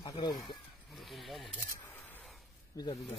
ಆ ಕಡೆ ಹೋಗ್ಬೇಕು ಬೀಜ ಬೀಜ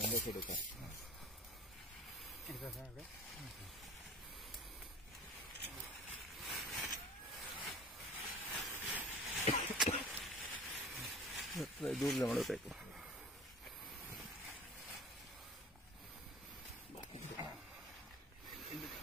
ದೂರ ಮಾಡಬೇಕು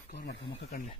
ಕವರ್ ಮಾಡ್ತೀನಿ ಮುಖ ಕಣ್ಣೆ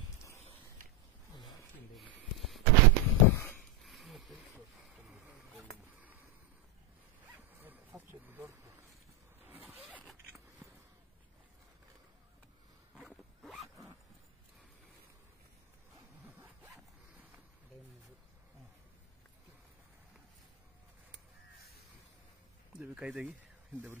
देवी कई देगी। डबल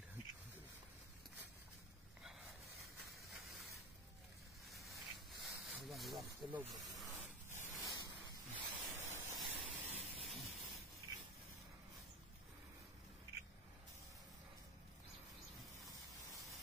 ಹಿಂದೆ ಬರಲಿ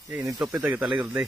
ಏಯ್ ನೀನು ತೊಪ್ಪೆ ತೆಗಿ ತಲೆಗಿರ್ದೆ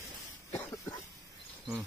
ಹ್ಞೂ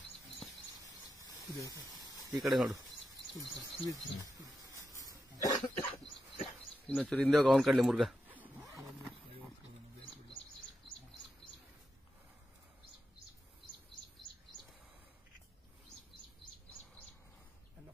ಈ ಕಡೆ ನೋಡು. ಇನ್ನೊಂಚೂರು ಹಿಂದೆ ಹೋಗಿ ಅವನ ಕಡ್ಲಿ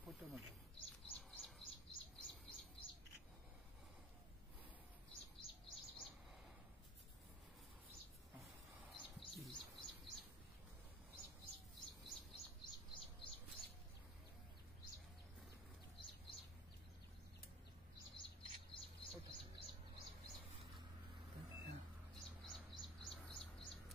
ಮುರ್ಗ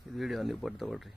ಇದು ವಿಡಿಯೋ ನೀವು ಪಟ್ಟು ತಗೊಳ್ರಿ.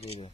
природа.